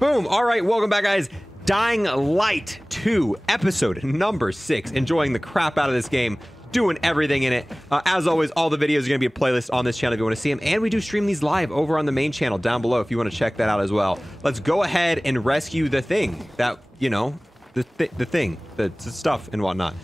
Boom. All right, welcome back, guys. Dying Light 2, episode number 6. Enjoying the crap out of this game. Doing everything in it. Uh, as always, all the videos are going to be a playlist on this channel if you want to see them. And we do stream these live over on the main channel down below if you want to check that out as well. Let's go ahead and rescue the thing that, you know, the, th the thing, the, the stuff and whatnot.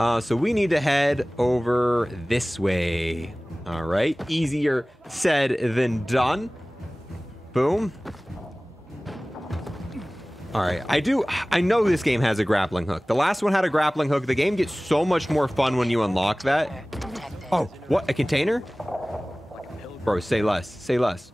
Uh, so we need to head over this way. All right, easier said than done. Boom. All right, I do. I know this game has a grappling hook. The last one had a grappling hook. The game gets so much more fun when you unlock that. Oh, what? A container? Bro, say less. Say less.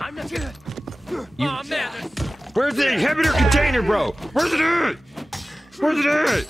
I'm not. You- oh man, Where's the inhibitor container, bro? Where's it at? Where's it at?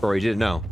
Bro, he didn't know.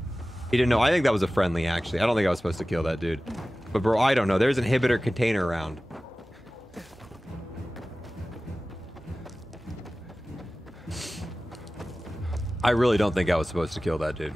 He didn't know. I think that was a friendly, actually. I don't think I was supposed to kill that dude. But bro, I don't know. There's an inhibitor container around. I really don't think I was supposed to kill that dude.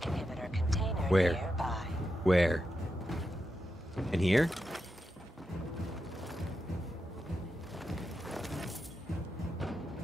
Inhibitor container Where? nearby. Where? In here?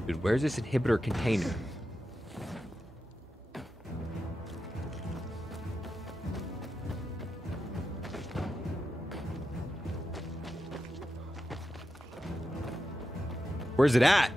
Dude, where's this inhibitor container? Where's it at?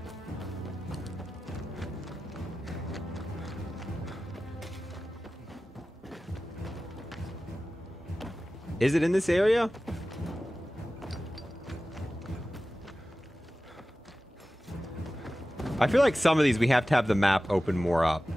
Is it in this area? I feel like some of these we have to have the map open more up.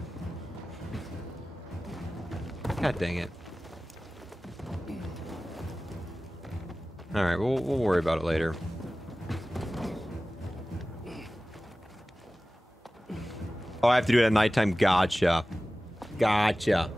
God dang it. Alright, we'll, we'll worry about it later. Oh, I have to do it at nighttime. Gotcha. Gotcha.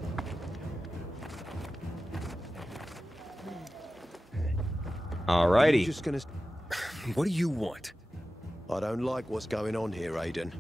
Alrighty. Just gonna. What do you want? I don't like what's going on here, Aiden.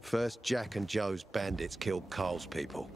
First, Jack and Joe's bandits killed Carl's people.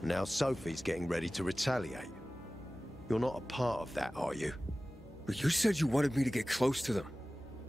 Now Sophie's getting ready to retaliate. You're not a part of that, are you? But you said you wanted me to get close to them.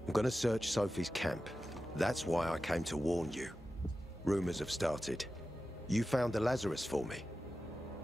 I'm gonna search Sophie's camp. That's why I came to warn you. Rumors have started. You found the Lazarus for me.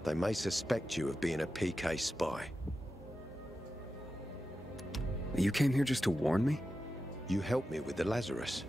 They may suspect you of being a PK spy. You came here just to warn me? You helped me with the Lazarus.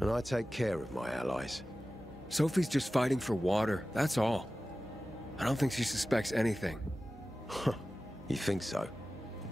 And I take care of my allies. Sophie's just fighting for water, that's all. I don't think she suspects anything. You think so?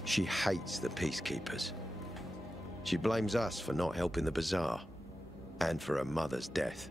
She hates the peacekeepers. She blames us for not helping the bazaar, and for her mother's death.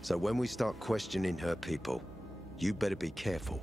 So when we start questioning her people, you better be careful.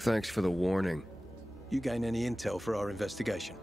Thanks for the warning. You gain any intel for our investigation?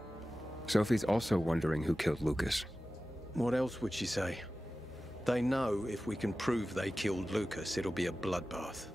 Sophie's also wondering who killed Lucas. What else would she say? They know if we can prove they killed Lucas, it'll be a bloodbath.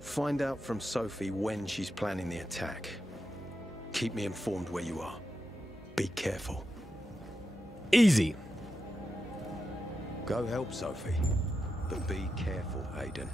Find out from Sophie when she's planning the attack. Keep me informed where you are. Be careful. Easy. Go help Sophie, but be careful, Aiden.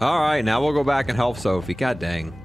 All right, now we'll go back and help Sophie. God dang.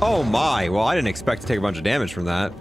Oh my. Well, I didn't expect to take a bunch of damage from that.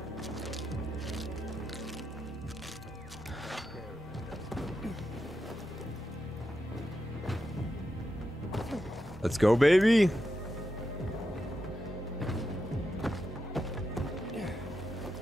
Let's go, baby.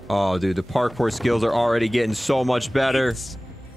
Oh, dude, the parkour skills are already getting so much better.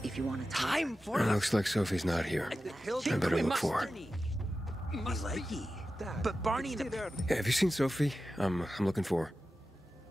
If you want to time for It looks like Sophie's not here. I better look for her. But Barney and the... Hey, have you seen Sophie? I'm, I'm looking for her.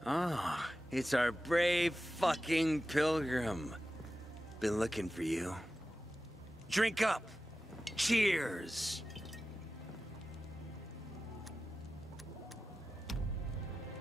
Ah, it's our brave fucking pilgrim. Been looking for you. Drink up. Cheers.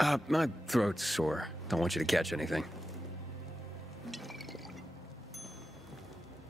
Uh, my throat's sore. Don't want you to catch anything.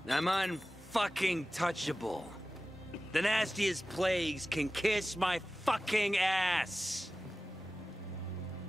I'm unfucking touchable. The nastiest plagues can kiss my fucking ass.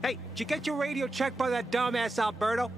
Hey, did you get your radio checked by that dumbass Alberto?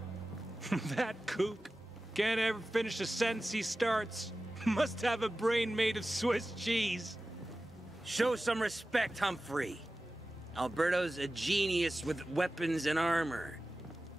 that kook. Can't ever finish a sentence he starts. Must have a brain made of Swiss cheese. Show some respect, Humphrey. Alberto's a genius with weapons and armor.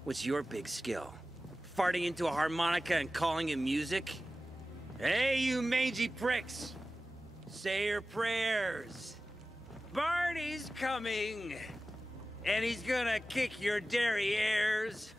What's your big skill? Farting into a harmonica and calling it music? Hey, you mangy pricks! Say your prayers. Barney's coming! And he's gonna kick your derrieres.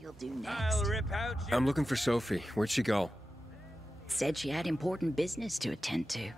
You'll I'll next. rip out your I'm looking for Sophie. Where'd she go? Said she had important business to attend to.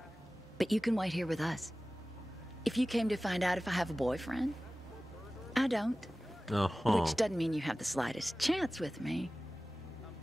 But you can wait here with us. If you came to find out if I have a boyfriend, I don't. Uh-huh. Which doesn't mean you have the slightest chance with me.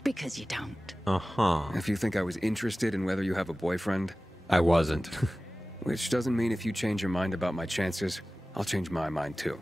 Because you don't. Uh-huh. If you think I was interested in whether you have a boyfriend, I wasn't. which doesn't mean if you change your mind about my chances, I'll change my mind too.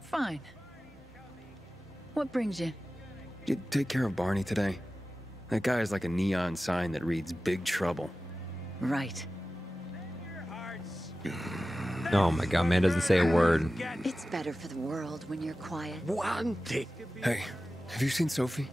Fine. What brings you? You take care of Barney today? That guy is like a neon sign that reads Big Trouble. Right. oh my god, man doesn't say a word. It's better for the world when you're quiet. One thing. Hey, have you seen Sophie?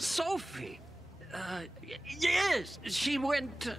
Sophie. Uh, yes, she went. Uh,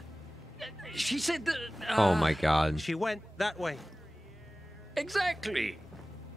she said that. Uh, Oh my god. She went that way. Exactly.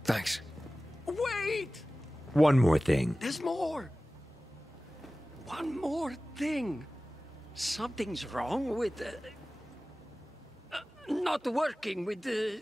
Thanks. Wait, One more thing. there's more. One more thing. Something's wrong with. Uh, uh, not working with the.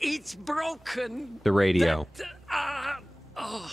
It's broken. The radio. That, uh, oh.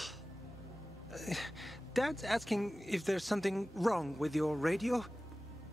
Dad's asking if there's something wrong with your radio.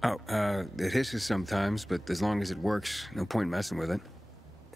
Oh, uh, it hisses sometimes, but as long as it works, no point messing with it.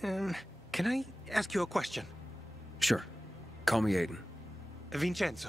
Um, can I ask you a question? Sure. Call me Aiden. Vincenzo.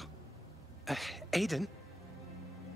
Uh, Aiden,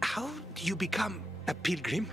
how do you become a pilgrim?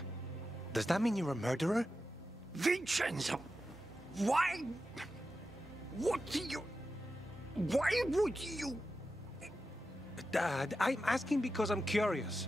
Does that mean you're a murderer? Vincenzo, why? What do you? Why would you? Dad, I'm asking because I'm curious.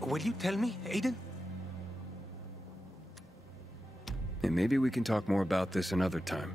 Will you tell me, Aiden? And maybe we can talk more about this another time.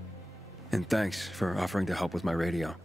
And thanks for offering to help with my radio.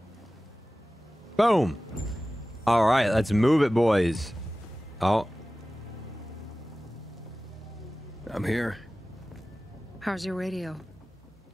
Boom. All right, let's move it, boys. Oh, I'm here. How's your radio?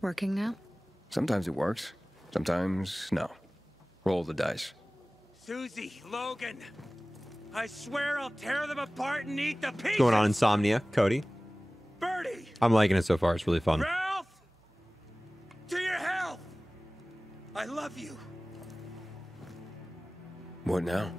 Working now? Sometimes it works. Sometimes no. Roll the dice. Susie, Logan, I swear I'll tear them apart and eat the pieces. going on, Insomnia? Cody? Birdie, I'm liking it so far. It's really fun. Ralph, to your health. I love you. What now?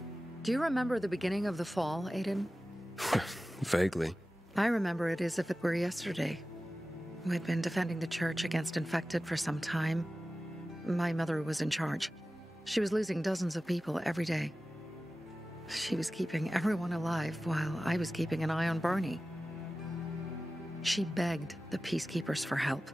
Do you remember the beginning of the fall, Aiden? Vaguely. I remember it as if it were yesterday. We'd been defending the church against infected for some time. My mother was in charge. She was losing dozens of people every day. She was keeping everyone alive while I was keeping an eye on Barney. She begged the peacekeepers for help,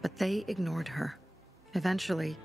but they ignored her. Eventually,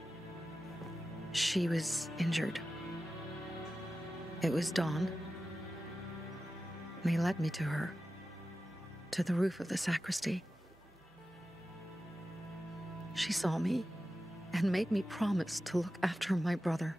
she was injured. It was dawn. They led me to her, to the roof of the sacristy. She saw me and made me promise to look after my brother.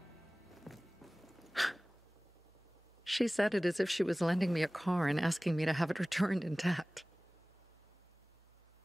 She said it as if she was lending me a car and asking me to have it returned intact.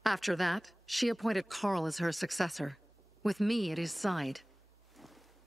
After that, she appointed Carl as her successor, with me at his side.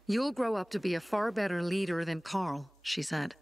You'll grow up to be a far better leader than Carl, she said.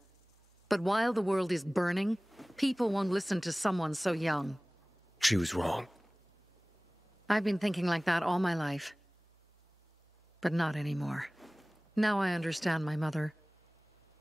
But while the world is burning, people won't listen to someone so young. She was wrong. I've been thinking like that all my life. But not anymore. Now I understand my mother.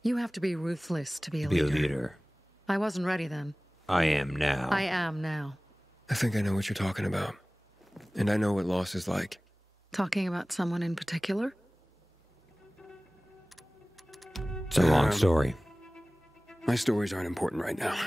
You have to be ruthless to be a Be a leader. leader. I wasn't ready then. I am now. I am now. I think I know what you're talking about. And I know what loss is like. Talking about someone in particular? It's a long Um, story. My stories aren't important right now.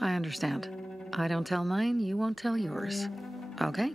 I understand. I don't tell mine, you won't tell yours. Okay?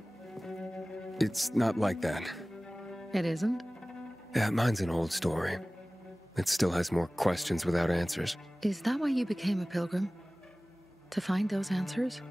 It's not like that. It isn't? Yeah, mine's an old story. It still has more questions without answers. Is that why you became a pilgrim? To find those answers?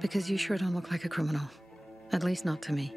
Because you sure don't look like a criminal. At least not to me.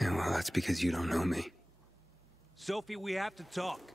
Yeah, well, that's because you don't know me. Sophie, we have to talk.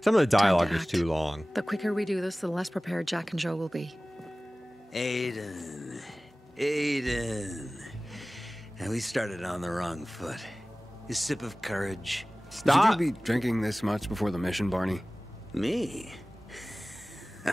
Some of the Time to dialogue is too long. The quicker we do this, the less prepared Jack and Joe will be. Aiden. Aiden. And we started on the wrong foot. A sip of courage. Stop. Should you be drinking this much before the mission, Barney? Me?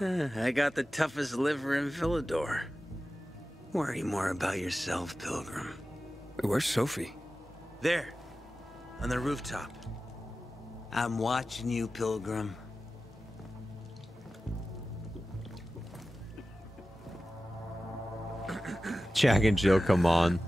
I got the toughest liver in Villedor. Worry more about yourself, Pilgrim. Where's Sophie? There, on the rooftop. I'm watching you, Pilgrim. Jack and Jill, come on.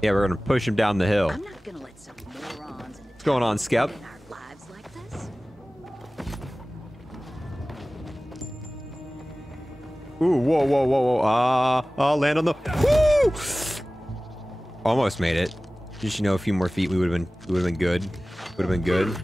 Yeah, we're gonna push him down the hill. I'm not gonna let some morons in What's going on, Skep? in our lives like this. Ooh, whoa, whoa, whoa, whoa. Ah, uh, land on the. Woo! Almost made it. Just you know, a few more feet, we would have been, we would have been good. Would have been good.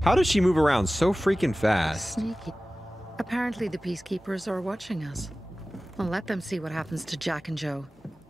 How does she move around so freaking fast? Sneaky. Apparently, the peacekeepers are watching us. Well, let them see what happens to Jack and Joe,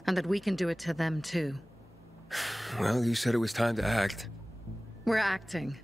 and that we can do it to them too. Well, you said it was time to act. We're acting.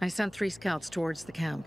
I sent three scouts towards the camp.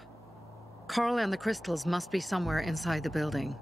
Carl and the crystals must be somewhere inside the building.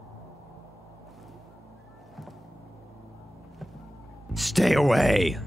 Stay away.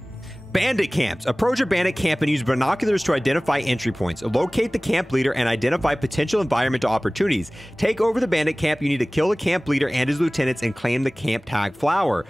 Bandit camps. Approach a bandit camp and use binoculars to identify entry points. Locate the camp leader and identify potential environmental opportunities. Take over the bandit camp. You need to kill the camp leader and his lieutenants and claim the camp tag flower.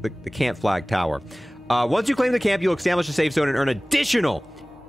The, the camp flag tower. Uh, once you claim the camp, you'll establish a safe zone and earn additional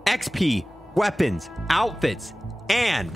XP, weapons, outfits, and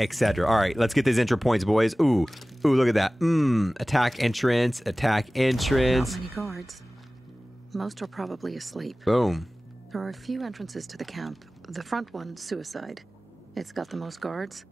etc. All right, let's get these entry points, boys. Ooh, ooh, look at that. Mmm, attack entrance, attack entrance. Not many guards. Most are probably asleep. Boom. There are a few entrances to the camp. The front one, suicide. It's got the most guards.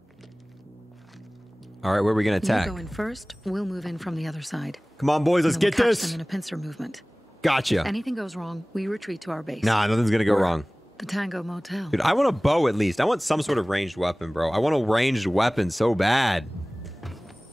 All right, where are we gonna attack? You go in first. We'll move in from the other side. Come on, boys, let's And then get we'll catch this. them in a pincer movement. Gotcha. If Anything goes wrong, we retreat to our base. Nah, nothing's gonna go wrong. The Tango Motel. Dude, I want a bow at least. I want some sort of ranged weapon, bro. I want a ranged weapon so bad.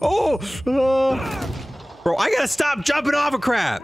Oh! uh, bro, I gotta stop jumping off a crap!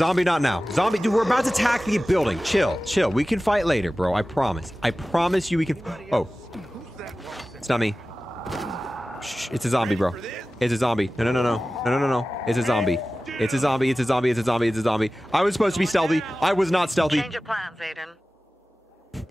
Zombie, not now. Zombie, dude, we're about to attack the building. Chill, chill. We can fight later, bro. I promise. I promise you we can... Oh. It's not me. Shh, it's a zombie, bro. It's a zombie. No, no, no, no. No, no, no, no. It's a zombie. It's a zombie. It's a zombie. It's a zombie. It's a zombie. I was supposed to be stealthy. I was not stealthy. Change of plans, Aiden.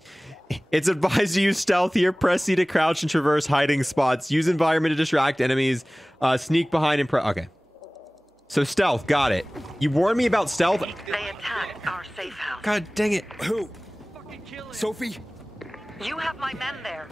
It's advised to use stealth here. Press C to crouch and traverse hiding spots. Use environment to distract enemies. Uh, sneak behind and press. Okay. So stealth, got it. You warned me about stealth. They attacked our safe house. God dang it. Who? Sophie? You have my men there.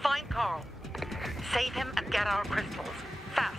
Find Carl. Save him and get our crystals. Fast.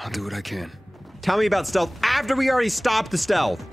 I'll do what I can. Tell me about stealth after we already stopped the stealth.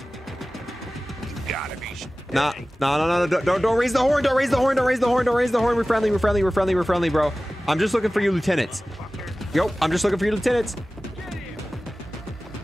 You Gotta be. Nah, nah, no, no, no, don't, don't, don't raise the horn, don't raise the horn, don't raise the horn, don't raise the horn. We're friendly, we're friendly, we're friendly, we're friendly, bro. I'm just looking for you lieutenants. Yo, I'm just looking for you lieutenants.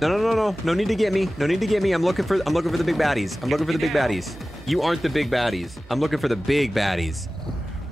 No, no, no, no, no need to get me. No need to get me. I'm looking for, I'm looking for the big baddies. I'm looking for the big baddies. You aren't the big baddies. I'm looking for the big baddies.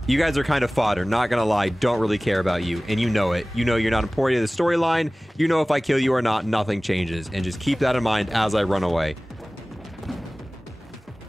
You guys are kind of fodder, not gonna lie, don't really care about you, and you know it. You know you're not important to the storyline. You know if I kill you or not, nothing changes, and just keep that in mind as I run away.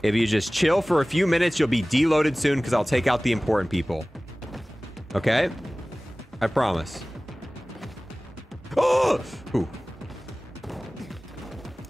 If you just chill for a few minutes, you'll be deloaded soon because I'll take out the important people. Okay? I promise. Oh! Ooh.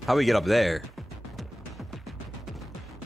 How we get up there?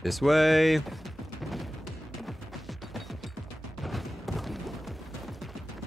This way.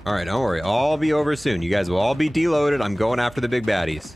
All right, don't worry. I'll be over soon. You guys will all be deloaded. I'm going after the big baddies.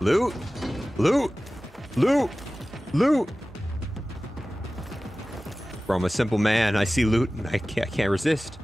Loot! Bro, I'm a simple man. I see loot and I can't, I can't resist.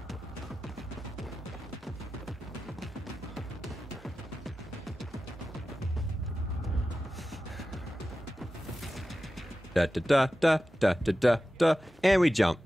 Da da da da da da da da. And we jump.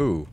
Ooh.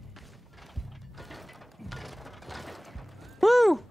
Woo!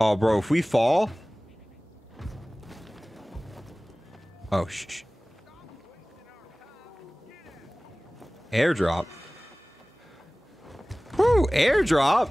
Oh, bro, if we fall. Oh, shh. shh. Airdrop. Woo, airdrop.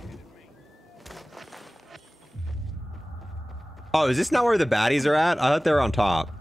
Oh, is this not where the baddies are at? I thought they were on top.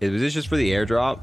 Is this just for the airdrop?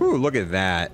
Ooh, look at that.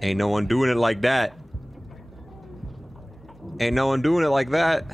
Ain't no one doing it like that. Ain't no one doing it like that.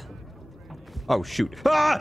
Oh, shoot. Ah!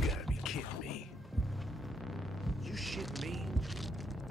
gotta be kidding me. You shit me?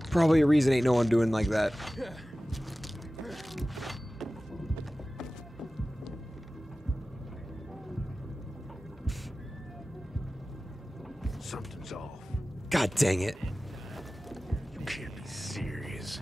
Probably a reason ain't no one doing like that. Something's off. God dang it. You can't be serious.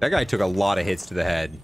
That guy took a lot of hits to the head.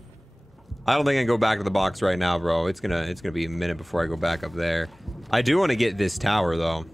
I don't think I can go back to the box right now, bro. It's gonna it's gonna be a minute before I go back up there. I do want to get this tower though.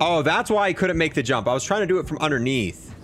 Oh, that's why I couldn't make the jump. I was trying to do it from underneath.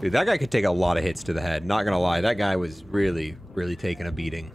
Dude, that guy could take a lot of hits to the head. Not gonna lie, that guy was really, really taking a beating.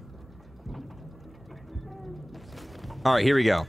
All right, here we go.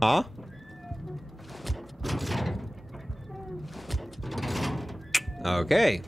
Huh? Okay.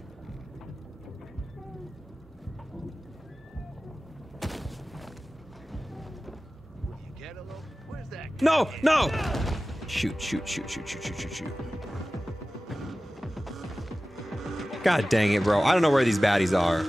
No, no! Shoot, shoot, shoot, shoot, shoot, shoot, shoot, shoot. God dang it, bro. I don't know where these baddies are.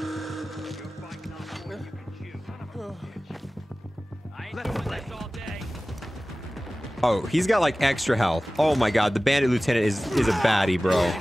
Oh, he's got like extra health. Oh my god, the bandit lieutenant is is a baddie, bro.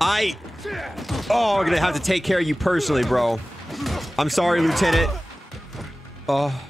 I Oh, I'm gonna have to take care of you personally, bro. I'm sorry, Lieutenant. Oh.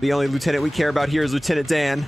The only lieutenant we care about here is Lieutenant Dan.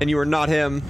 And you are not him.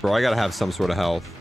Bro, I gotta have some sort of health.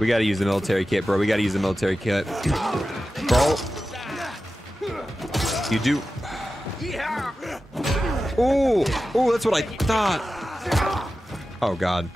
We gotta use the military kit, bro. We gotta use the military kit. Bro. You do. Ooh. Ooh, that's what I thought. Oh, God.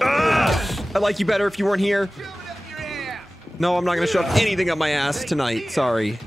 Ah! I'd like you better if you weren't here. No, I'm not gonna shove anything up my ass tonight. Sorry.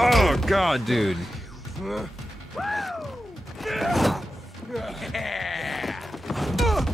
Oh, God, dude.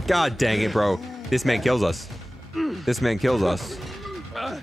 God dang it, bro. This man kills us. This man kills us. Ah!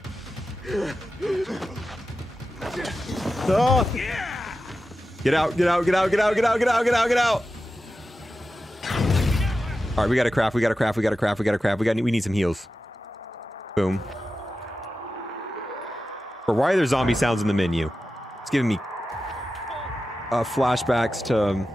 Get out, get out, get out, get out, get out, get out, get out, get out. All right, we got to craft, we got to craft, we got to craft, we got to craft. We got we need some heals. Boom. But why are there zombie sounds in the menu? It's giving me uh, flashbacks to um,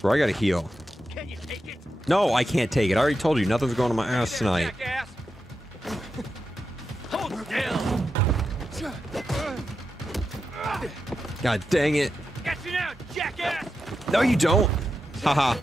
Bro, I gotta heal. No, I can't take it. I already told you, nothing's going on my ass tonight. God dang it. You now, jackass! No, you don't. Haha.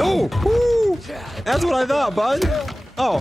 Oh, woo. That's what I thought, bud. Oh.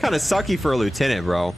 Kind of sucky for a lieutenant, bro.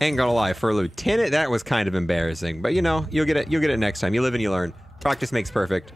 Ain't gonna lie, for a lieutenant, that was kind of embarrassing. But you know, you'll get it. You'll get it next time. You live and you learn. Practice makes perfect.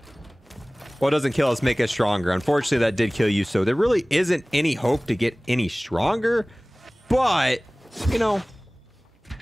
What doesn't kill us make us stronger. Unfortunately, that did kill you, so there really isn't any hope to get any stronger. But you know,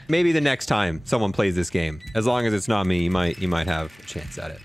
maybe the next time someone plays this game, as long as it's not me, you might you might have a chance at it.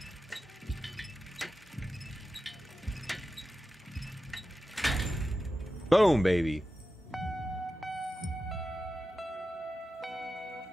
Boom, baby.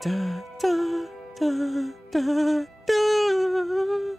Da, da, da, da, da.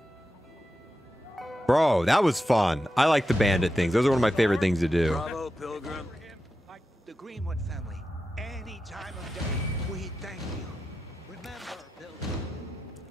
Bro, that was fun. I like the bandit things. Those are one of my favorite things to do. Bravo, Pilgrim. The Greenwood family. Any time of day, we thank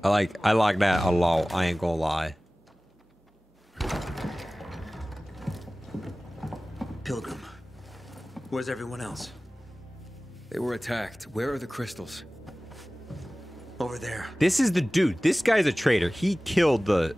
I like I like that a lot. I ain't gonna lie. Pilgrim. Where's everyone else? They were attacked. Where are the crystals? Over there. This is the dude. This guy's a traitor. He killed the.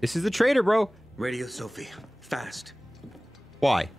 This is the traitor, bro. Radio Sophie. Fast. Why?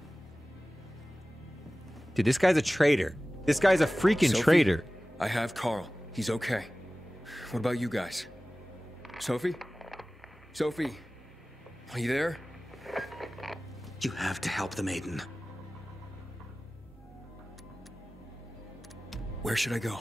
Dude, this guy's a traitor. This guy's a freaking Sophie? traitor. I have Carl. He's okay. What about you guys? Sophie? Sophie? Are you there? You have to help the maiden. Where should I go?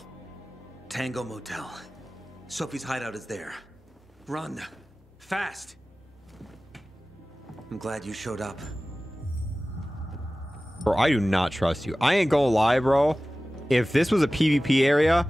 Tango Motel. Sophie's hideout is there. Run. Fast. I'm glad you showed up. Bro, I do not trust you. I ain't gonna lie, bro. If this was a PvP area,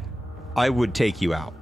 I would take you out.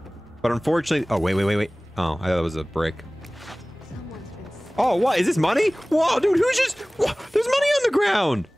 But unfortunately, oh wait, wait, wait, wait. Oh, I thought that was a brick. Oh, what is this money? Whoa, dude, who's just? Whoa, there's money on the ground,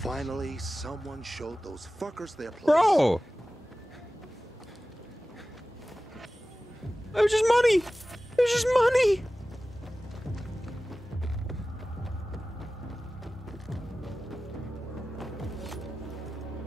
Finally, someone showed those fuckers their place. bro. It was just money. It was just money.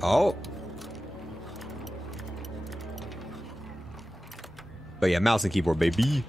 Oh. But yeah, mouse and keyboard, baby.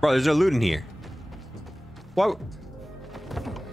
Bro, there's no loot in here. What?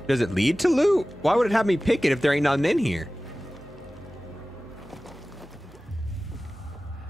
Does it lead to loot? Why would it have me pick it if there ain't nothing in here?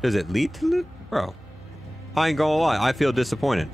Does it lead to loot? Bro, I ain't gonna lie. I feel disappointed.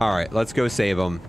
All right, let's go save him.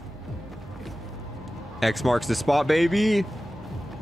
X marks the spot, baby.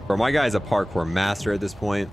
Bro, my guy's a parkour master at this point.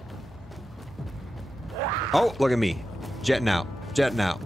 Oh, look at me. Jetting out. Jetting out.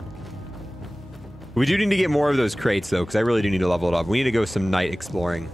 We do need to get more of those crates, though, because I really do need to level it up. We need to go some night exploring.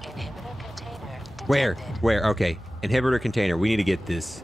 Inhibitor container. Where? Where? Okay. Inhibitor container. We need to get this.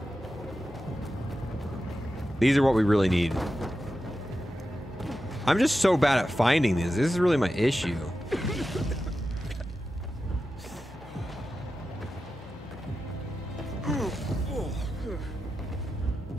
These are what we really need. I'm just so bad at finding these. This is really my issue.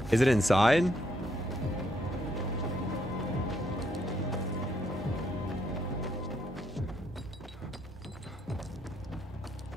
Is it inside?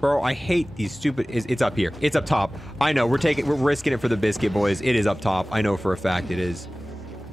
Bro, I hate these stupid. It's, it's up here. It's up top. I know. We're taking. We're risking it for the biscuit, boys. It is up top. I know for a fact it is.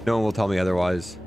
No one will tell me otherwise.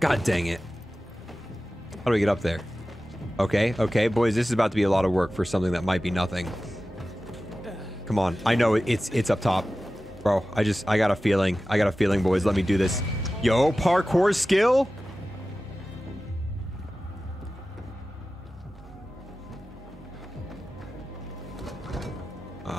God dang it. How do we get up there? Okay, okay, boys. This is about to be a lot of work for something that might be nothing. Come on. I know it's it's up top. Bro, I just I got a feeling. I got a feeling, boys. Let me do this. Yo, parkour skill.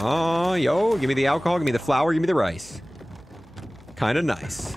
Oh, yo, give me the alcohol, give me the flour, give me the rice. Kind of nice.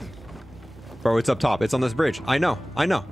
Bro, it's up top. It's on this bridge. I know. I know.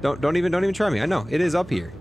Don't don't even don't even try me. I know. It is up here.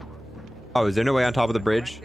Oh, is there no way on top of the bridge?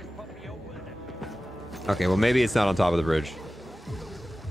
Okay, well maybe it's not on top of the bridge.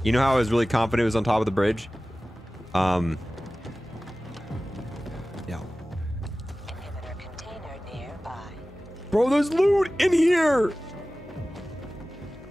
You know how I was really confident it was on top of the bridge? Um Yeah. Bro, there's loot in here!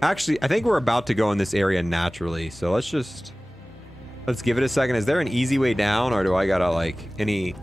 Actually, I think we're about to go in this area naturally, so let's just... Let's give it a second. Is there an easy way down, or do I gotta, like, any...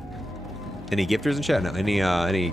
Any gifters in chat? No, any, uh, any...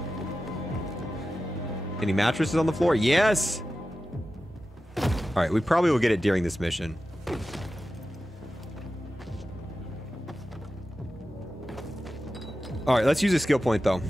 Any mattresses on the floor? Yes! Alright, we probably will get it during this mission. Alright, let's use a skill point, though.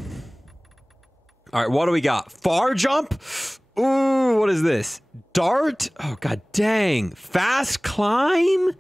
Alright, what do we got? Far jump? Ooh, what is this? Dart? Oh, god dang. Fast climb?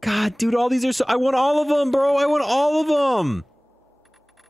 God, dude, all these are so... I want all of them, bro. I want all of them.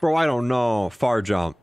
Bro, I don't know. Far jump.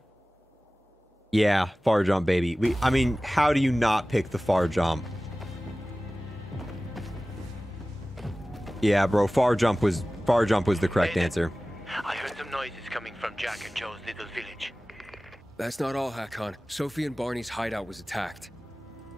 Yeah, far jump, baby. We, I mean, how do you not pick the far jump? Yeah, bro, far jump was far jump was the correct answer. I heard some noises coming from Jack and Joe's little village. That's not all, Hakon. Sophie and Barney's hideout was attacked.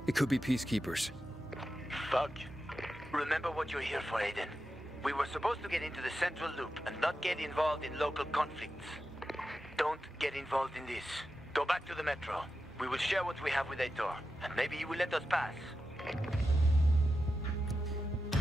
It could be peacekeepers. Fuck. Remember what you're here for, Aiden. We were supposed to get into the central loop and not get involved in local conflicts. Don't get involved in this. Go back to the metro. we will share what we have with Aitor, and maybe he will let us pass.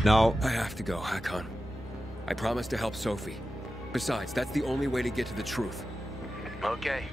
No. I have to go, Hakon. I promised to help Sophie. Besides, that's the only way to get to the truth. Okay.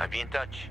I'll be in touch.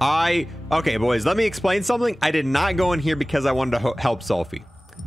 I okay, boys. Let me explain something. I did not go in here because I wanted to help Sophie.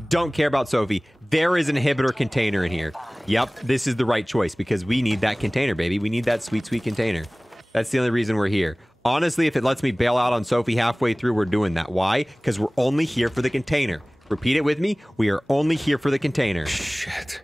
Don't care about Sophie. There is an inhibitor container in here. Yep, this is the right choice because we need that container, baby. We need that sweet, sweet container. That's the only reason we're here. Honestly, if it lets me bail out on Sophie halfway through, we're doing that. Why? Because we're only here for the container. Repeat it with me. We are only here for the container. Shit.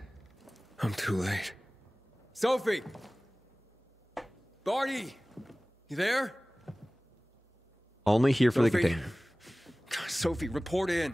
I'm too late. Sophie! Barty! You there? Only here for the Sophie? container. Sophie, report in.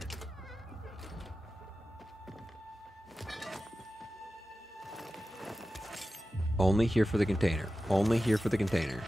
Only here for the container. Only here for the container.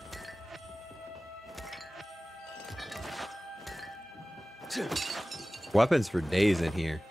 Weapons for days in here.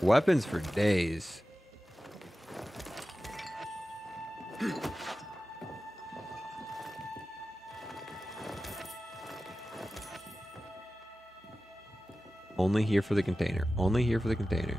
Weapons for days. Only here for the container. Only here for the container.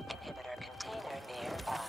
Inhibitor container nearby.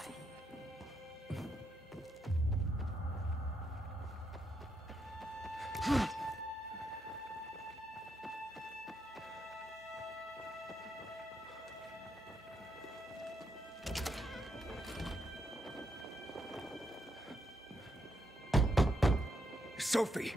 Sophie!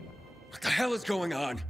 What the hell is going on?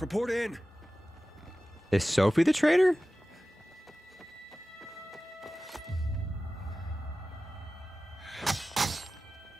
Report in. Is Sophie the traitor?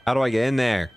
How do I get in there?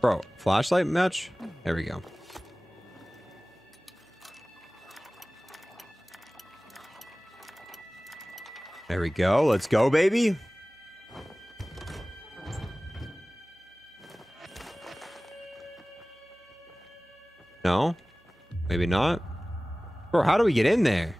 Bro, flashlight match? There we go. There we go. Let's go, baby. Maybe not? Bro, how do we get in there?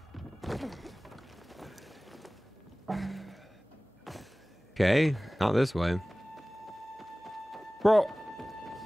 Okay, not this way. Bro,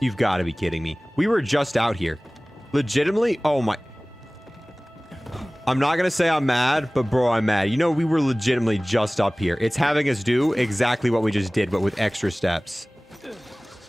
you've got to be kidding me. We were just out here. Legitimately? Oh my... I'm not going to say I'm mad, but bro, I'm mad. You know, we were legitimately just up here. It's having us do exactly what we just did, but with extra steps.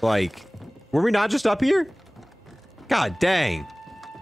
Like, were we not just up here? God dang.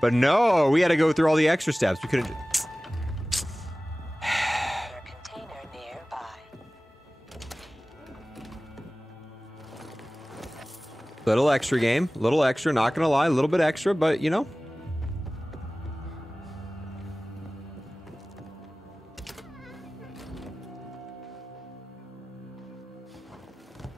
But no, we had to go through all the extra steps. We couldn't... Little extra game. Little extra, not gonna lie. A little bit extra, but you know.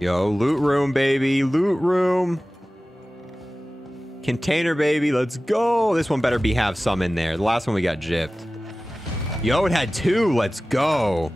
Yo, loot room, baby. Loot room. Container, baby. Let's go. This one better be have some in there. The last one we got gypped. Yo, it had two. Let's go.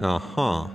Uh-huh. All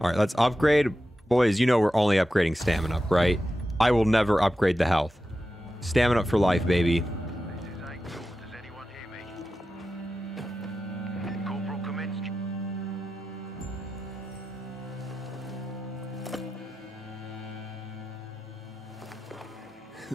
right, let's upgrade. Boys, you know we're only upgrading stamina, up, right? I will never upgrade the health. Stamina up for life, baby.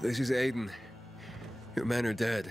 This is Aiden. Your men are dead.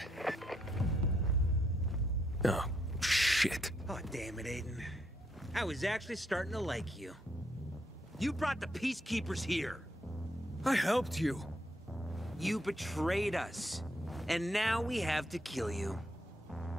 Oh, shit. Oh, damn it, Aiden. I was actually starting to like you. You brought the Peacekeepers here. I helped you. You betrayed us. And now we have to kill you.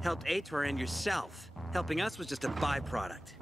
Helped Aitor and yourself. Helping us was just a byproduct.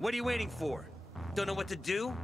What are you waiting for? Don't know what to do?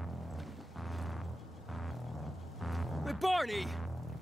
Hey, Barney!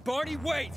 Barney, wait!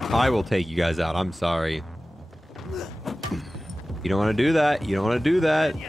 I will take you guys out. I'm sorry. You don't want to do that. You don't want to do that. You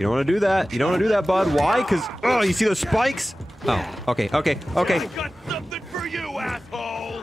don't want to do that. You don't want to do that, bud. Why? Because, oh, you see those spikes? Oh, okay, okay, okay. I got something for you, asshole!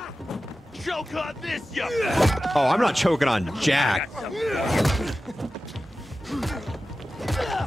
Choke on this, you... Oh, I'm not choking on Jack.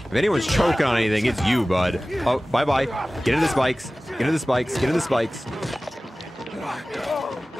If anyone's choking on anything, it's you, bud. Oh, bye-bye. Get into the spikes. Get in the spikes. Get in the spikes.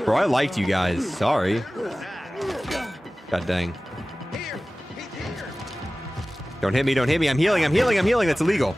Bro, I liked you guys. Sorry. God dang. Don't hit me, don't hit me. I'm healing, I'm healing, I'm healing. That's illegal.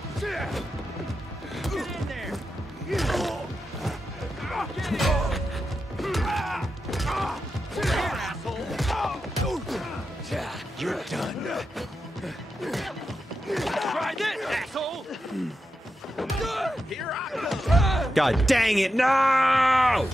Dang it, no!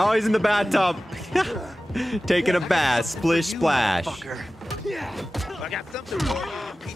Oh, he's in the bathtub. Taking a bath. Splish splash. I got something for you.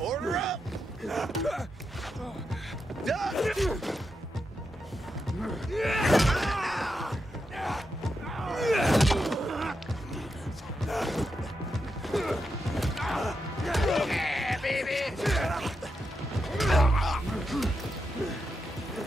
Order up!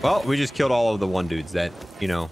Well, we just killed all of the one dudes that, you know.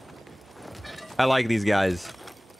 I like these guys.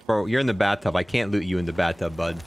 Bro, you're in the bathtub. I can't loot you in the bathtub, bud.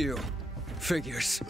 You. Figures.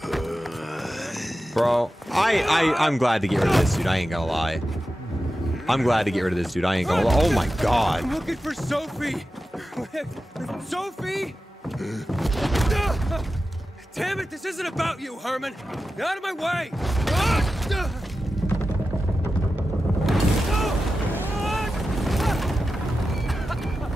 Bro, I, I, I'm glad to get rid of this dude. I ain't gonna lie. I'm glad to get rid of this dude. I ain't gonna lie. Oh my god. I'm looking for Sophie. Sophie? Damn it, this isn't about you, Herman. Get out of my way.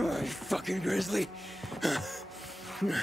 Oh, fucking grizzly. Come on.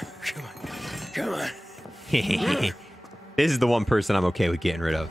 Come on. this is the one person I'm okay with getting rid of.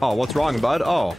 Oh, what's wrong, bud? Oh.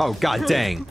Oh, god dang.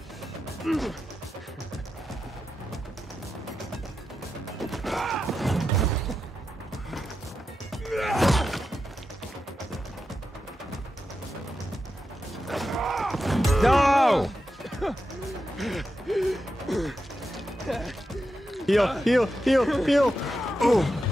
Heal, heal, heal, heal. Oh.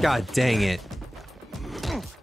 God dang it.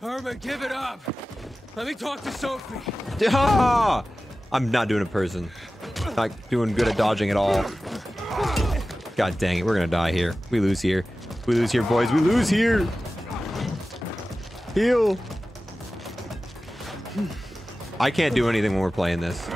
Herman, give it up. Let me talk to Sophie. Ah! I'm not doing a person. Not doing good at dodging at all. God dang it, we're gonna die here. We lose here. We lose here, boys. We lose here. Heal. I can't do anything when we're playing this.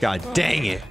God dang it.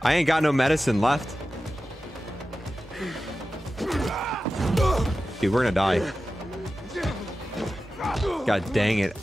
I ain't got no medicine left. Dude, we're gonna die. God dang it.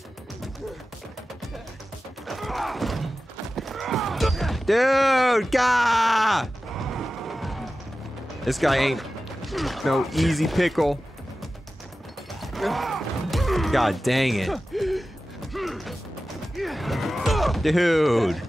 Dude, God! This guy ain't no easy pickle. God dang it. Dude.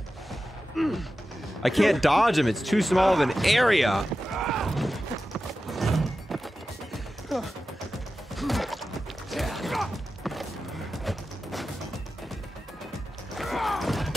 I can't dodge him. It's too small of an area.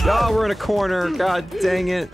Oh, we're in a corner. God dang it.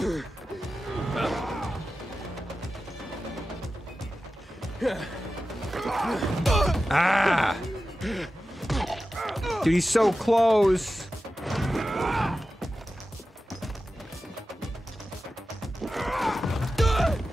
He's so close.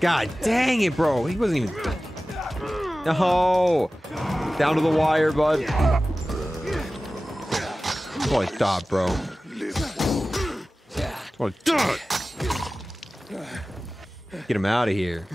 God dang it, bro. He wasn't even. No. Down to the wire, bud. Boy, stop, bro. Boy, stop. Get him out of here.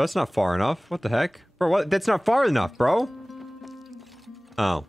That's not far enough. What the heck? Bro, what? That's not far enough, bro. Oh.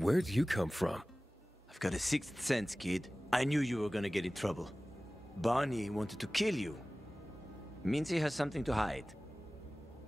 Where'd you come from? I've got a sixth sense, kid. I knew you were gonna get in trouble. Barney wanted to kill you. Means he has something to hide.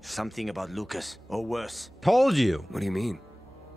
Something about Lucas, or worse. Told you. What do you mean?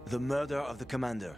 The murder of the commander.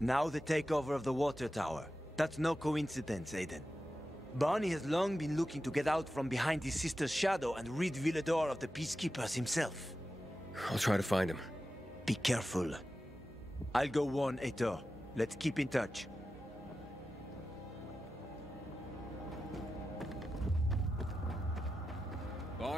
Now the takeover of the water tower. That's no coincidence, Aiden. Barney has long been looking to get out from behind his sister's shadow and rid Villedor of the Peacekeepers himself. I'll try to find him. Be careful. I'll go warn Aitor. Let's keep in touch.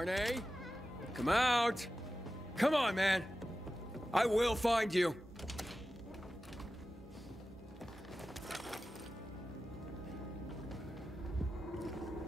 Barney? Come out! Come on, man! I will find you!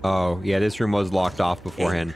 Oh, yeah, this room was locked off beforehand.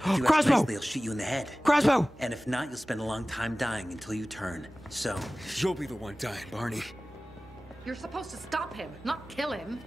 If you act Crossbow! nicely, I'll shoot you in the head. Crossbow! And if not, you'll spend a long time dying until you turn. So. You'll be the one dying, Barney. You're supposed to stop him, not kill him.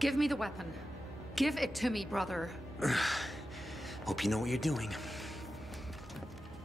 Give me the weapon. Give it to me, brother. Hope you know what you're doing.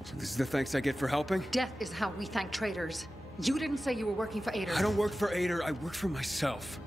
So this is the thanks I get for helping? Death is how we thank traitors. You didn't say you were working for Aitor. I don't work for Aitor, I work for myself.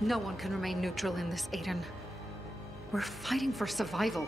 No one can remain neutral in this, Aiden. We're fighting for survival.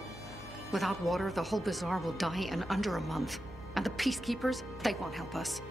Without water, the whole bazaar will die in under a month. And the peacekeepers, they won't help us.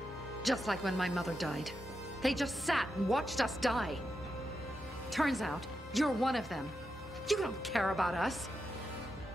Just like when my mother died. They just sat and watched us die. Turns out, you're one of them. You don't care about us.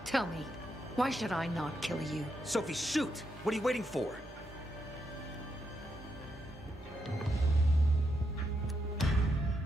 Tell me, why should I not kill you? Sophie, shoot! What are you waiting for?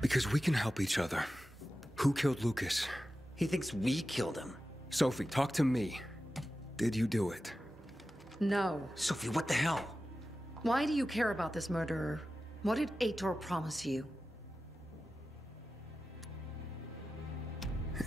Because we can help each other. Who killed Lucas? He thinks we killed him. Sophie, talk to me. Did you do it? No. Sophie, what the hell? Why do you care about this murderer? What did Aitor promise you?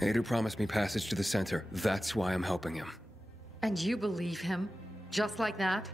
Aitor promised me passage to the center. That's why I'm helping him. And you believe him? Just like that?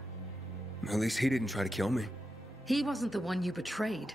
At least he didn't try to kill me. He wasn't the one you betrayed.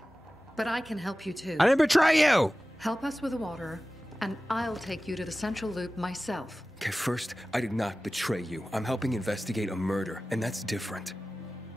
But I can help you too. I didn't betray you! Help us with the water, and I'll take you to the central loop myself. Okay, first, I did not betray you. I'm helping investigate a murder, and that's different.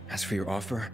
As for your offer,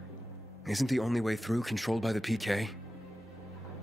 isn't the only way through controlled by the PK?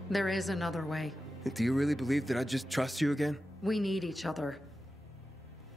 There is another way. Do you really believe that I'd just trust you again? We need each other.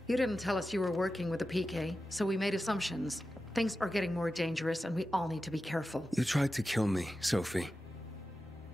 You didn't tell us you were working with the PK, so we made assumptions. Things are getting more dangerous, and we all need to be careful. You tried to kill me, Sophie.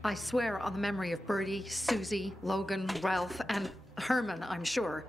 I swear on the memory of Bertie, Susie, Logan, Ralph, and Herman, I'm sure.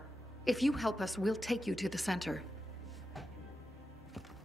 If you help us, we'll take you to the center.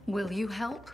Will you help?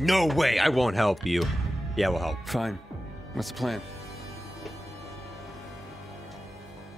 No way, I won't help you. Yeah, we'll help. Fine. What's the plan?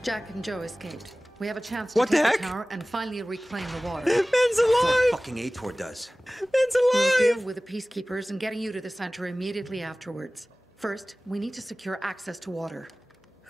Jack and Joe escaped. We have a chance to What the take heck? tower and finally reclaim the water. Man's That's what alive! fucking Aitor does. Man's We'll alive! deal with the peacekeepers and getting you to the center immediately afterwards. First, we need to secure access to water.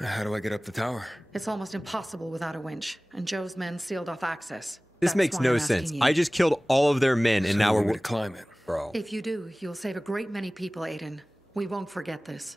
How do I get up the tower? It's almost impossible without a winch, and Joe's men sealed off access. This That's makes no sense. you. I just killed all of their men, and So now you want we're me to climb it. bro. If you do, you'll save a great many people, Aiden. We won't forget this.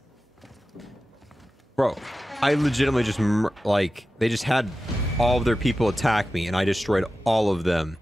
Bro, I legitimately just like they just had all of their people attack me, and I destroyed all of them.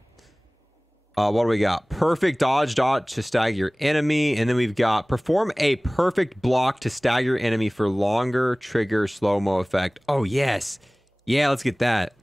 Uh, what do we got? Perfect dodge dot to stagger your enemy, and then we've got perform a perfect block to stagger your enemy for longer trigger slow mo effect. Oh yes, yeah, let's get that.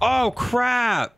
Oh crap!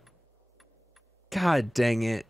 God dang it!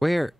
Where?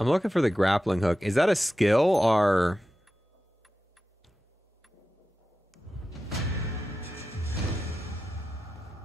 I'm looking for the grappling hook. Is that a skill or...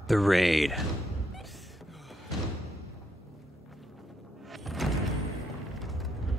The raid.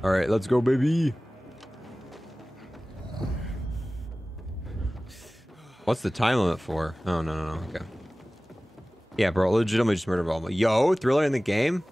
All right, let's go, baby. What's the time limit for? Oh, no, no, no. Okay. Yeah, bro, legitimately just murder Volma. Yo, thriller in the game?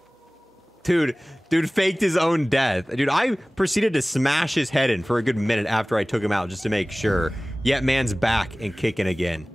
Dude, dude faked his own death. Dude, I proceeded to smash his head in for a good minute after I took him out just to make sure. Yet man's back and kicking again.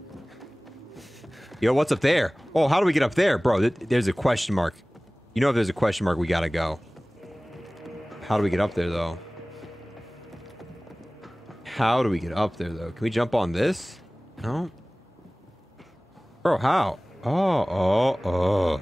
Yo, what's up there? Oh, how do we get up there? Bro, th there's a question mark. You know if there's a question mark, we gotta go. How do we get up there, though? How do we get up there, though? Can we jump on this? No? Bro, how? Oh, oh, oh.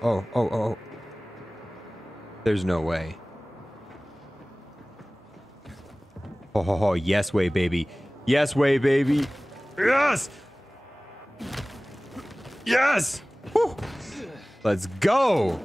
Oh, oh, oh. There's no way. Oh, oh, oh, yes way, baby. Yes way, baby. Yes! Yes! Whew. Let's go!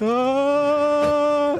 Ah!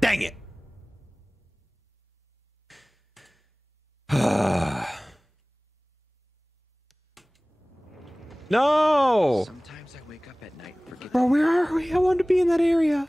Dang it! no! Sometimes I wake up at night and forget Bro, where are we? I want to be in that area.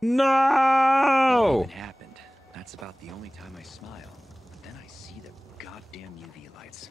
No! It happened. That's about the only time I smile. But then I see the goddamn UV lights.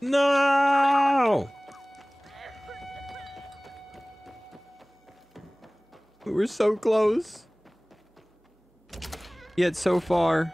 No! We were so close. Yet so far.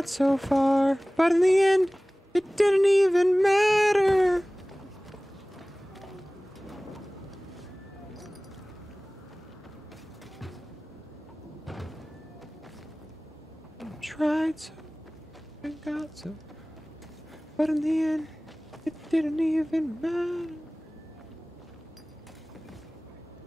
Got so far, but in the end, it didn't even matter. Tried so and got so, but in the end, it didn't even matter.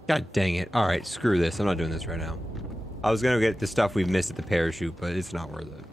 God dang it. Alright, screw this. I'm not doing this right now. I was gonna get the stuff we missed at the parachute, but it's not worth it.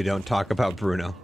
We don't talk about Bruno.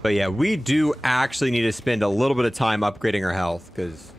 But yeah, we do actually need to spend a little bit of time upgrading our health, because...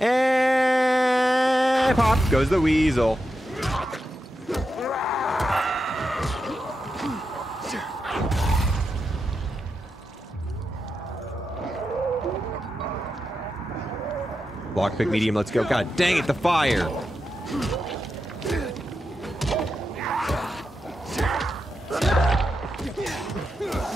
And pop goes the weasel. Lockpick medium, let's go. God dang it, the fire.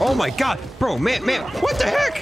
Oh my god, bro, man, man, what the heck?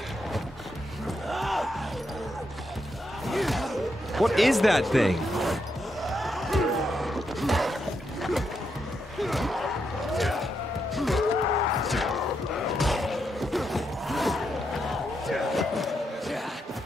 What is that thing?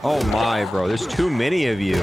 Oh my, bro, there's too many of you.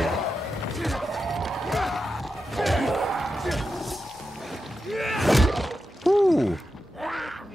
Ooh.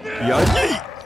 Yeah.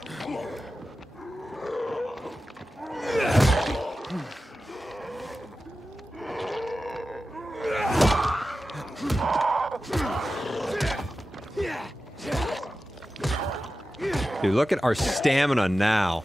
Dude, look at our stamina now.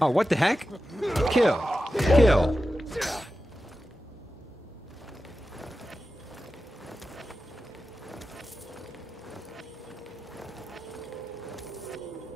Oh, what the heck? Kill. Kill.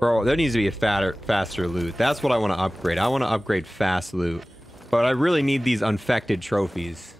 Bro, there needs to be a fatter, faster loot. That's what I want to upgrade. I want to upgrade fast loot. But I really need these infected trophies.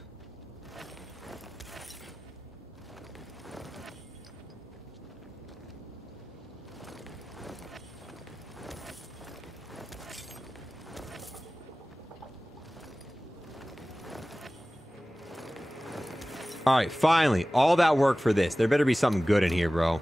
All right, finally, all that work for this. There better be something good in here, bro.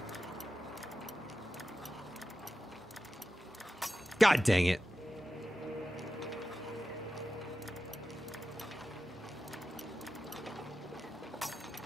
God dang it.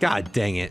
God dang it.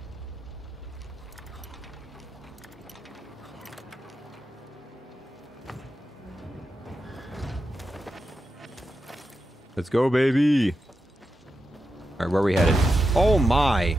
Let's go, baby. All right, where are we headed? Oh my.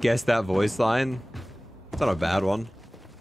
Guess that voice line. It's not a bad one.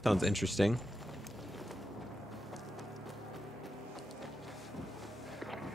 Sounds interesting.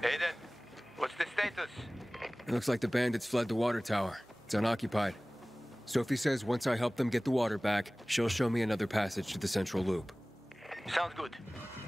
Aiden, what's the status? It looks like the bandits fled the water tower. It's unoccupied. Sophie says once I help them get the water back, she'll show me another passage to the central loop. Sounds good.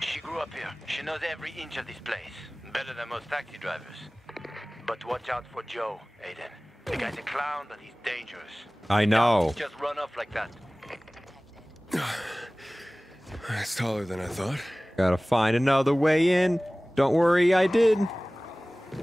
She grew up here. She knows every inch of this place. Better than most taxi drivers. But watch out for Joe, Aiden. The guy's a clown, but he's dangerous. I know. Just run off like that. That's taller than I thought. Gotta find another way in. Don't worry, I did.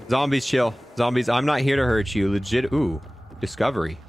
Zombies, chill. Zombies, I'm not here to hurt you. Legit. Ooh, discovery.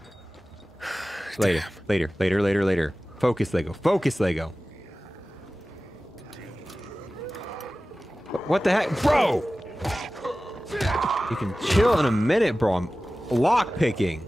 Later, later, later, later, later. Focus, Lego. Focus, Lego. What the heck? Bro! You can chill in a minute, bro. I'm lock picking.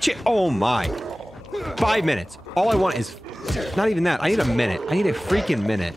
Chi- oh my. Five minutes. All I want is not even that. I need a minute. I need a freaking minute.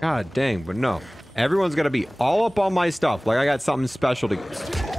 God dang, but no. Everyone's gonna be all up on my stuff. Like I got something special to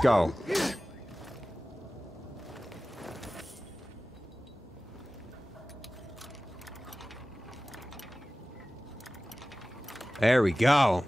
go. There we go.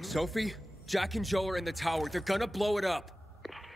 Sophie, Jack and Joe are in the tower. They're gonna blow it up.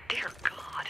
Dear God.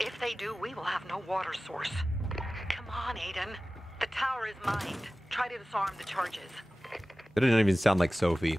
If they do, we will have no water source. Come on, Aiden. The tower is mined. Try to disarm the charges. That didn't even sound like Sophie.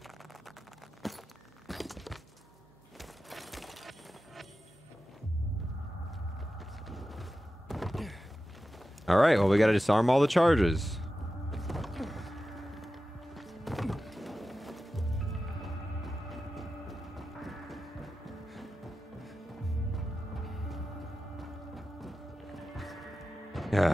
All right, well, we gotta disarm all the charges.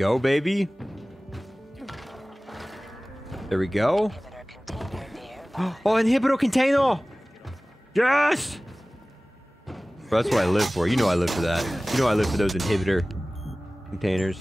Go, baby. There we go. Oh, inhibitor container! Yes! Bro, that's what I live for. You know I live for that. You know I live for those inhibitor containers.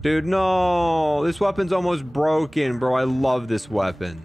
Dude, no! This weapon's almost broken, bro. I love this weapon.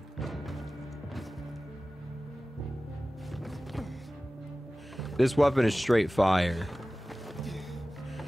This weapon is straight fire.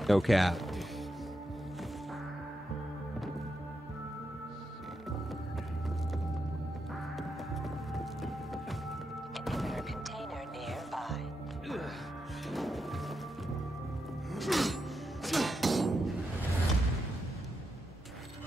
No cap.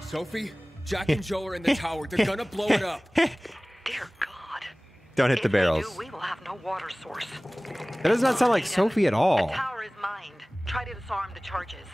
Sophie, Jack and Joe are in the tower. They're gonna blow it up. Don't hit the barrels. We will have no water source. That does not sound like Sophie at all. Tower is mined. Try to disarm the charges.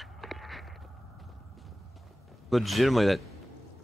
Legitimately, that.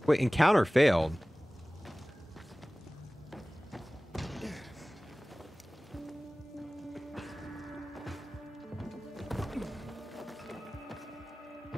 Wait, encounter failed.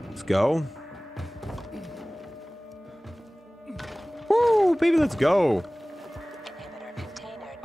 Let's go. Woo, baby, let's go.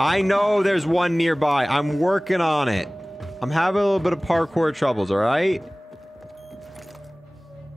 I know there's one nearby. I'm working on it. I'm having a little bit of parkour troubles, all right?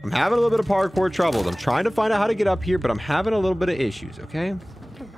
I'm having a little bit of parkour troubles. I'm trying to find out how to get up here, but I'm having a little bit of issues, okay?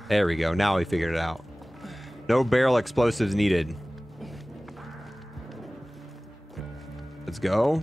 There we go. Now we figured it out. No barrel explosives needed. Let's go.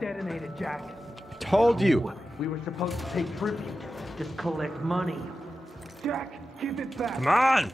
Detonator, Jack. Told you. We were supposed to pay tribute, just collect money. Jack, give it back. Come on.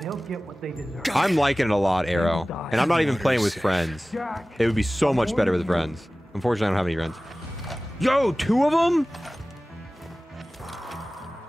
They'll get what they deserve. I'm liking it a lot, Arrow. And I'm not even playing with friends. It would be so much better with friends. Unfortunately, I don't have any friends. Yo, two of them?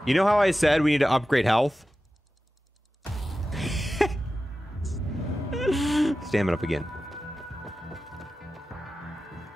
You know how I said we need to upgrade health? Stamina up again.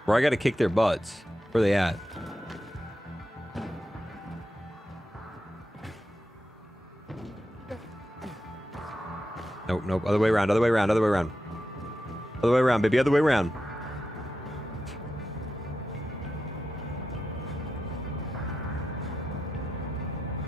Where I gotta kick their butts. Where they at? Nope, nope. Other way around, other way around, other way around. Other way around, baby, other way around.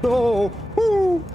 Oh, woo.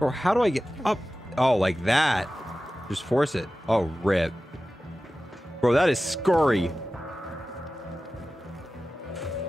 Or how do I get up? Oh, like that. Just force it. Oh, rip. Bro, that is scurry.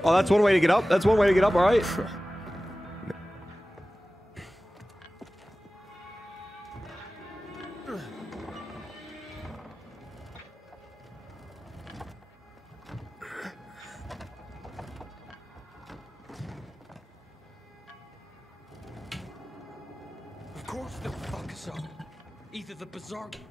Oh, that's one way to get up. That's one way to get up, all right?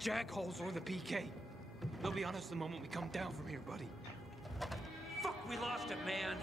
jackholes or the PK. They'll be on us the moment we come down from here, buddy. Fuck, we lost it, man.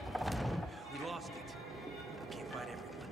We lost it. Can't fight everyone.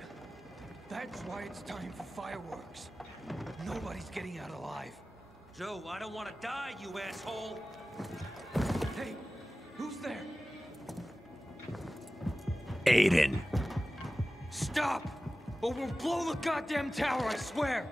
That's why it's time for fireworks. Nobody's getting out alive. Joe, I don't want to die, you asshole. Hey, who's there? Aiden. Stop! Or we'll blow the goddamn tower, I swear!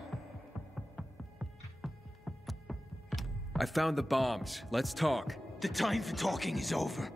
I found the bombs. Let's talk. The time for talking is over.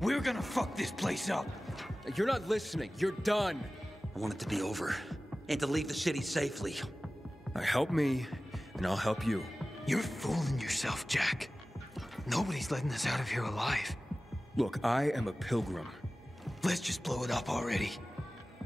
We're gonna fuck this place up. You're not listening. You're done. I want it to be over. And to leave the city safely. Now help me, and I'll help you. You're fooling yourself, Jack. Nobody's letting us out of here alive. Look, I am a pilgrim. Let's just blow it up already.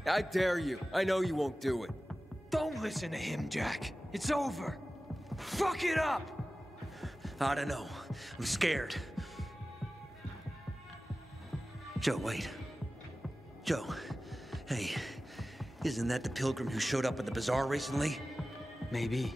I dare you. I know you won't do it. Don't listen to him, Jack. It's over. Fuck it up! I don't know. I'm scared. Joe, wait. Joe, hey, isn't that the pilgrim who showed up at the bazaar recently? Maybe.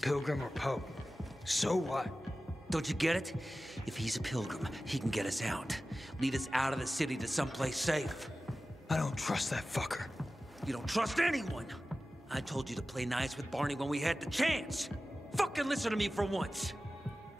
Pilgrim or Pope. So what? Don't you get it? If he's a pilgrim, he can get us out. Lead us out of the city to someplace safe. I don't trust that fucker. You don't trust anyone. I told you to play nice with Barney when we had the chance. Fucking listen to me for once.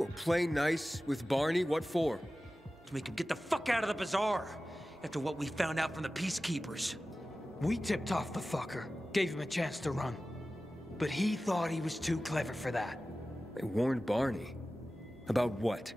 Well, play nice with Barney? What for? To make him get the fuck out of the bazaar. After what we found out from the Peacekeepers. We tipped off the fucker. Gave him a chance to run. But he thought he was too clever for that. They warned Barney. About what?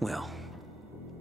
Well,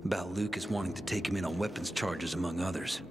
about Lucas wanting to take him in on weapons charges, among others.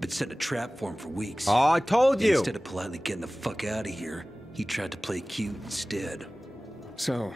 But set a trap for him for weeks. Oh, I told you. Instead of politely getting the fuck out of here, he tried to play cute instead. So,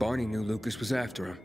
Barney knew Lucas was after him.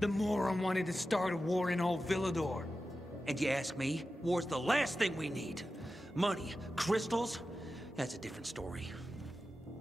The moron wanted to start a war in old Villedor. And you ask me, war's the last thing we need. Money, crystals, that's a different story.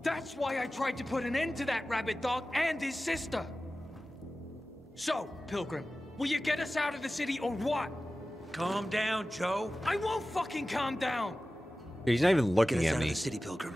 That's why I tried to put an end to that rabbit dog and his sister. So, Pilgrim, will you get us out of the city or what? Calm down, Joe. I won't fucking calm down. He's not even looking Get us at out me. of the city, Pilgrim,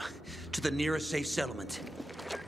to the nearest safe settlement.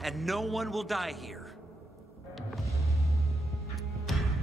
And no one will die here.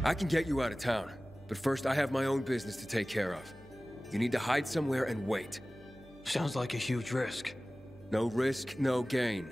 I can get you out of town, but first I have my own business to take care of. You need to hide somewhere and wait. Sounds like a huge risk. No risk, no gain.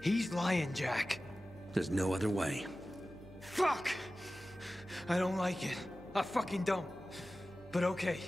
He's lying, Jack. There's no other way. Fuck! I don't like it. I fucking don't. But okay.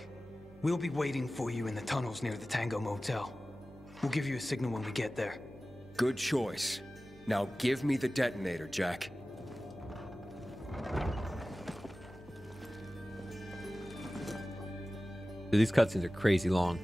We'll be waiting for you in the tunnels near the Tango Motel. We'll give you a signal when we get there. Good choice. Now give me the detonator, Jack. Dude, these cutscenes are crazy long.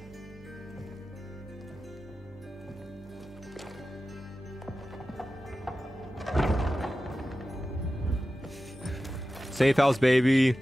Safe house, baby.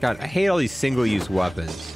God, I hate all these single-use weapons.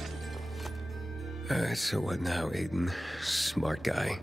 So what now, Aiden? Smart guy.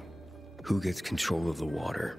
Who gets control of the water?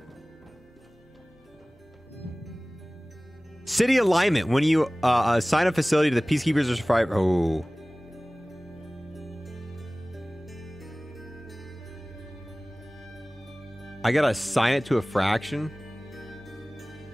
City alignment. When you uh, assign a facility to the peacekeepers or survivor. Oh. I gotta assign it to a fraction.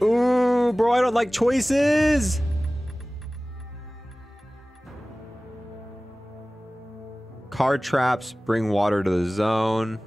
Ooh, bro, I don't like choices. Car traps bring water to the zone.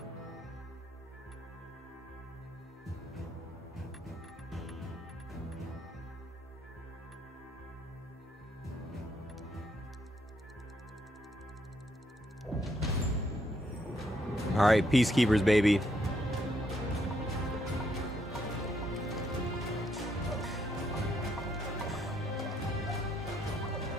All right, peacekeepers, baby.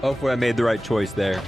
Hopefully I made the right choice there.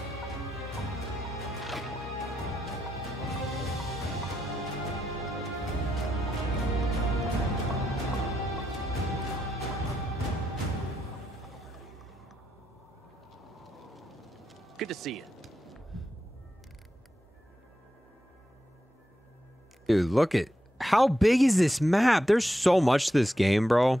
Look at how big is this map? There's so much to this game, bro.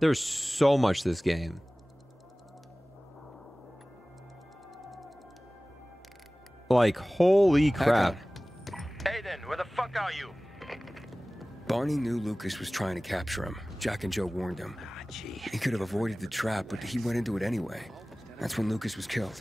There's so much to this game. Like, holy crap. Aiden, where the fuck are you? Barney knew Lucas was trying to capture him. Jack and Joe warned him. Ah, he could have avoided the trap, but he went into it anyway. That's when Lucas was killed.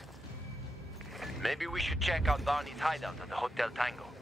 Maybe we should check out Barney's hideout at the Hotel Tango.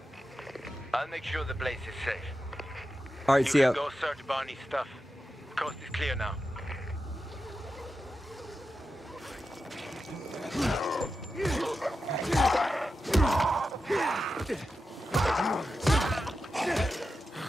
I'll make sure the place is safe. All right, you see ya. go search Barney's stuff. Coast is clear now.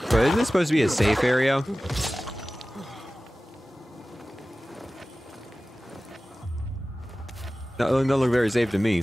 Bro, isn't this supposed to be a safe area? That doesn't look very safe to me.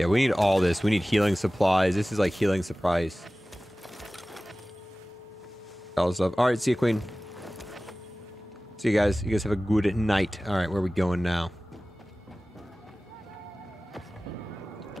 Yeah, we need all this. We need healing supplies. This is like healing surprise. All stuff. All right, see you, Queen. See you guys. You guys have a good night. All right, where are we going now?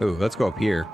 Oh, let's go up here.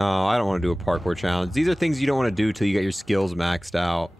Oh, I don't want to do a parkour challenge. These are things you don't want to do till you get your skills maxed out.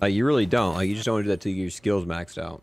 Like, you really don't. Like, you just don't want to do that till you get your skills maxed out.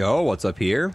Yo, what's up here?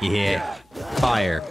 Yeah. Fire.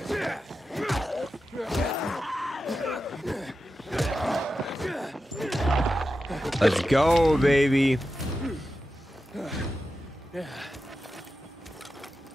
Let's go, baby.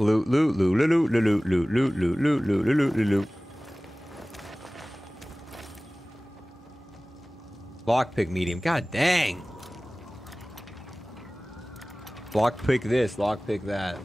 Loot, loot. Lockpick medium. God dang. Lockpick this, lockpick that.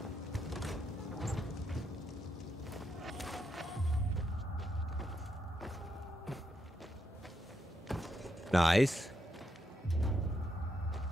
Nice.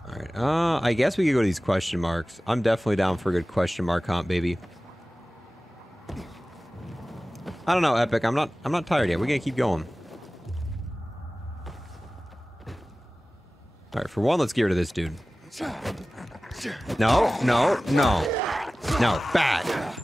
Alright, uh, I guess we could go to these question marks. I'm definitely down for a good question mark hunt, baby. I don't know, Epic. I'm not I'm not tired yet. We're gonna keep going. Alright, for one, let's get rid of this dude. No, no, no. No, bad.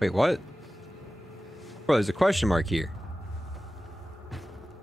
Wait, what? Bro, there's a question mark here.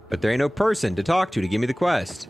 But there ain't no person to talk to to give me the quest.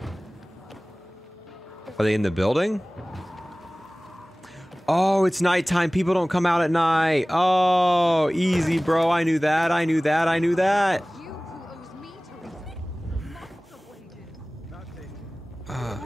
Are they in the building? Oh, it's nighttime. People don't come out at night. Oh, easy, bro. I knew that. I knew that. I knew that. Uh,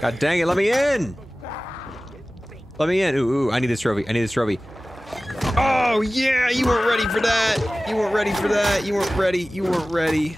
God dang it. Let me in. Let me in. Ooh, ooh. I need this trophy. I need this trophy. Oh, yeah. You weren't ready for that. You weren't ready for that. You weren't ready. You weren't ready.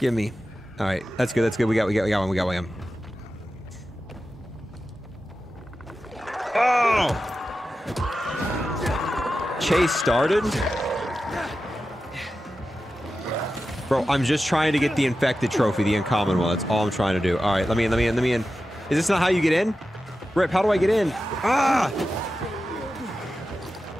Give me. All right. That's good. That's good. We got, we got, we got one. We got one. Oh! Chase started? Bro, I'm just trying to get the infected trophy, the uncommon one. That's all I'm trying to do. All right, let me in, let me in, let me in. Is this not how you get in? Rip, how do I get in? Ah!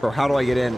Bro, how do I get in?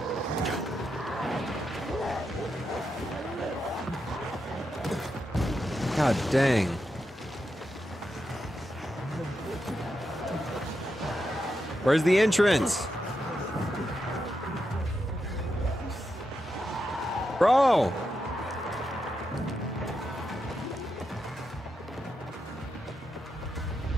God dang. Where's the entrance?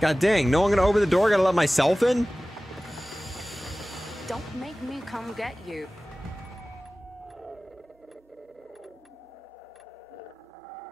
God dang, no one gonna open the door? Gotta let myself in? Don't make me come get you.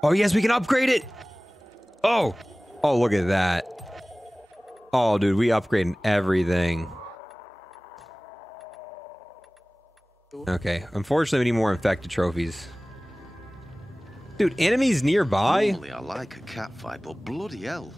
Oh, yes, we can upgrade it! Oh! Oh, look at that. Oh, dude, we upgrading everything. Okay, unfortunately, we need more infected trophies. Dude, enemies nearby? Normally I like a cat fight, but bloody hell.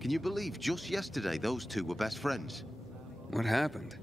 Can you believe just yesterday those two were best friends? What happened?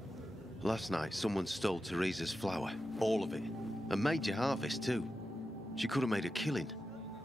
Last night, someone stole Teresa's flour. All of it. A major harvest, too. She could have made a killing.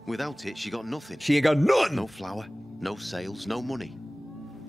Without it, she got nothing. She ain't got nothing! No flour, no sales, no money.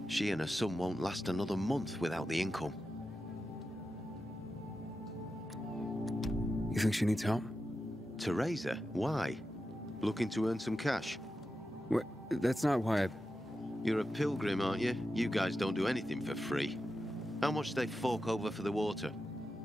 She and her son won't last another month without the income. You think she needs help? Teresa? Why? Looking to earn some cash? What? That's not why I... You're a pilgrim, aren't you? You guys don't do anything for free. How much they fork over for the water?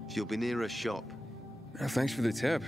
She'll be near a shop. Uh, thanks for the tip.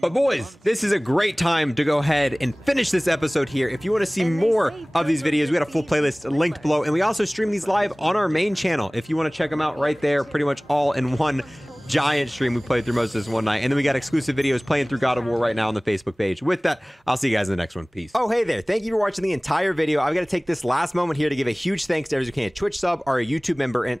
But boys, this is a great time to go ahead and finish this episode here. If you want to see more of these videos, we got a full playlist linked below. And we also stream these live on our main channel. If you want to check them out right there, pretty much all in one giant stream. We played through most of this one night. And then we got exclusive videos playing through God of War right now on the Facebook page. With that, I'll see you guys in the next one. Peace. Oh, hey there. Thank you for watching the entire video. I've got to take this last moment here to give a huge thanks to everyone who became a Twitch sub or a YouTube member. And an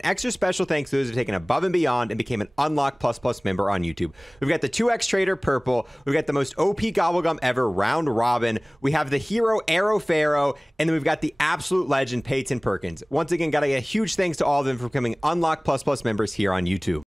extra special thanks to those who have taken above and beyond and became an Unlock Plus Plus member on YouTube. We've got the 2X Trader Purple. We've got the most OP Gobblegum ever, Round Robin. We have the hero Arrow Pharaoh. And then we've got the absolute legend Peyton Perkins. Once again, got to get a huge thanks to all of them for becoming Unlock Plus Plus members here on YouTube.